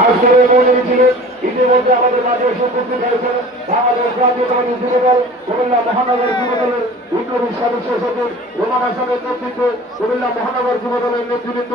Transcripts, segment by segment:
আজকের এই মৌল মিছিলে ইতিমধ্যে আমাদের মাঝে এসে উপস্থিত হয়েছেন বাংলাদেশ জাতীয়তাবাদী যুবদল কুমিল্লা মহানগর যুবদলের বিপ্লবী সদস্য সচিব রোমান হাসানের নেতৃত্বে কুমিল্লা মহানগর যুবদলের নেতৃত্ব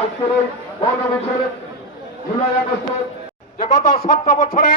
আজকের এই মৌল জুলাই আগস্টে যে গত সতেরো বছরে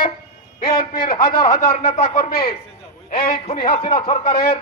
বিএনপির হাজার হাজার নেতা কর্মী এই খুনি হাসিনা সরকারের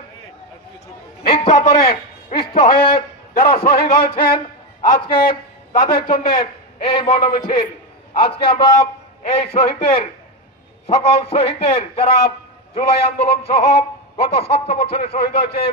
নির্যাতনে পিষ্ট হয়ে যারা শহীদ হয়েছেন, আজকে তাদের জন্য এই মৌনমিছিল আজকে আমরা এই শহীদের, সকল শহীদের যারা জুলাই আন্দোলন সহ গত সপ্তাহ বছরে শহীদ হয়েছে।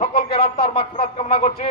সকলকে রাস্তার মাগফিরাত কামনা করছি।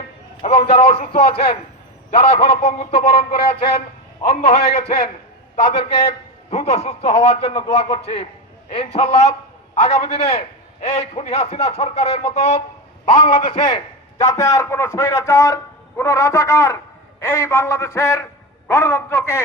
এবং যারা অসুস্থ আছেন, যারা এখনও পঙ্গুত্ব বরণ করে আছেন, অন্ধ হয়ে গেছেন, তাদেরকে দ্রুত সুস্থ হওয়ার জন্য দোয়া করছি। ইনশাল্লাহ আগামী দিনে এই খুনি হাসিনা সরকারের মতো বাংলাদেশে যাতে আর কোনো স্বৈরাচার, কোনো রাজাকার এই বাংলাদেশের গণতন্ত্রকে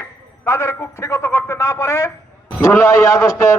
তাদের কুক্ষিগত করতে না পারে। জুলাই আগস্টের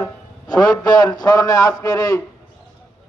শহীদদের স্মরণে আজকের এই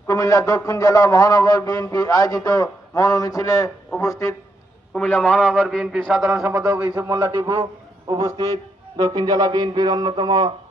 কুমিল্লা দক্ষিণ জেলা মহানগর বিএনপি আয়োজিত মৌন মিছিলে উপস্থিত কুমিল্লা মহানগর বিএনপির সাধারণ সম্পাদক ইসুফ মোল্লা টিপু উপস্থিত দক্ষিণ জেলা বিএনপির অন্যতম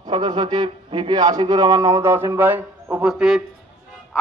সদস্য সচিব ভিপি আশিকুর রহমান, মোহাম্মদ হোসেন ভাই উপস্থিত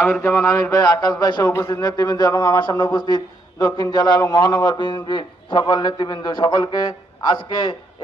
আমির জামান আমির ভাই, আকাশ ভাই সহ উপস্থিত নেতৃবৃন্দ এবং আমার সামনে উপস্থিত দক্ষিণ জেলা এবং মহানগর বিএনপির সকল নেতৃবৃন্দ। সকলকে আজকে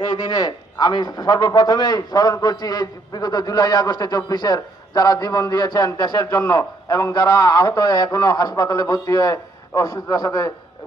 এই দিনে আমি সর্বপ্রথমেই স্মরণ করছি এই বিগত জুলাই আগস্টে চব্বিশের যারা জীবন দিয়েছেন দেশের জন্য এবং যারা আহত হয়ে এখনও হাসপাতালে ভর্তি হয়ে অসুস্থতার সাথে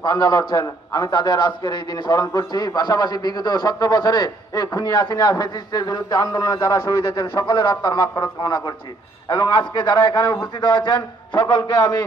পাঞ্জা লড়ছেন, আমি তাদের আজকের এই দিনে স্মরণ করছি। পাশাপাশি বিগত সতেরো বছরে এই খুনি হাসিনা ফেসিস্টের বিরুদ্ধে আন্দোলনে যারা শহীদ হয়েছেন, সকলের আত্মার মাফরত কামনা করছি। এবং আজকে যারা এখানে উপস্থিত হয়েছেন, সকলকে আমি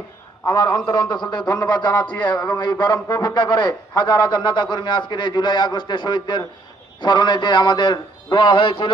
আমার অন্তর অন্তঃস্থল থেকে ধন্যবাদ জানাচ্ছি এবং এই গরমকে উপেক্ষা করে হাজার হাজার নেতা কর্মী আজকের এই জুলাই আগস্টে শহীদদের স্মরণে যে আমাদের দোয়া হয়েছিল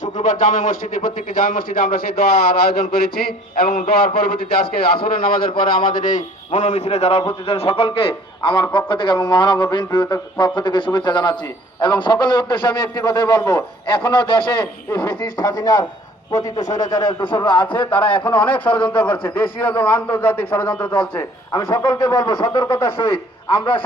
শুক্রবার জামে মসজিদে, প্রত্যেকটি জামে মসজিদে আমরা সেই দোয়ার আয়োজন করেছি এবং দোয়ার পরবর্তীতে আজকে আসরের নামাজের পরে আমাদের এই মনোমিছিলে যারা উপস্থিত সকলকে আমার পক্ষ থেকে এবং মহানগর বিএনপির পক্ষ থেকে শুভেচ্ছা জানাচ্ছি। এবং সকলের উদ্দেশ্যে আমি একটি কথাই বলব, এখনও দেশে ফেসিস্ট হাসিনার পতিত স্বৈরাচারের দোষররা আছে, তারা এখনও অনেক ষড়যন্ত্র করছে, দেশীয় এবং আন্তর্জাতিক ষড়যন্ত্র চলছে। আমি সকলকে বলব, সতর্কতার সহিত আমরা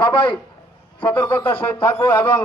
সবাই সতর্কতার সহিত থাকব এবং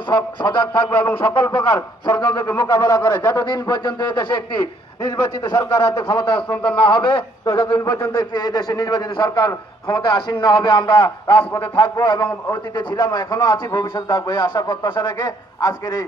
সজাগ থাকব এবং সকল প্রকার ষড়যন্ত্রকে মোকাবেলা করে। যতদিন পর্যন্ত এই দেশে একটি নির্বাচিত সরকার হাতে ক্ষমতা হস্তান্তর না হবে, তো যতদিন পর্যন্ত একটি এই দেশে নির্বাচিত সরকার ক্ষমতায় আসীন না হবে, আমরা রাজপথে থাকব এবং অতীতে ছিলাম, এখনও আছি, ভবিষ্যতে থাকব। এই আশা প্রত্যাশা রেখে আজকের এই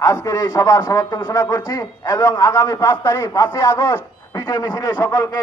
আজকের এই সভার সমর্থন ঘোষণা করছি এবং আগামী পাঁচ তারিখ, পাঁচই আগস্ট, বিজয় মিছিলে সকলকে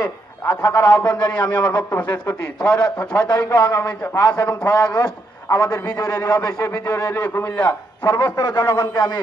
থাকার আহ্বান জানিয়ে আমি আমার বক্তব্য শেষ করছি। ছয় ছয় তারিখও আগামী পাঁচ এবং ছয় আগস্ট আমাদের বিজয় র্যালি হবে। সেই বিজয় র্যালি কুমিল্লা সর্বস্তর জনগণকে আমি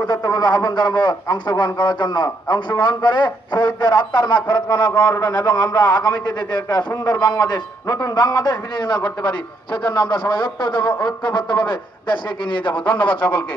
উদত্তভাবে আহ্বান জানাব অংশগ্রহণ করার জন্য। অংশগ্রহণ করে শহীদদের আত্মার মা খরচ করবেন এবং আমরা আগামীতে যাতে একটা সুন্দর বাংলাদেশ, নতুন বাংলাদেশ বিনির্মাণ করতে পারি, সেজন্য আমরা সবাই ঐক্য ঐক্যবদ্ধভাবে দেশকে নিয়ে যাব। ধন্যবাদ সকলকে।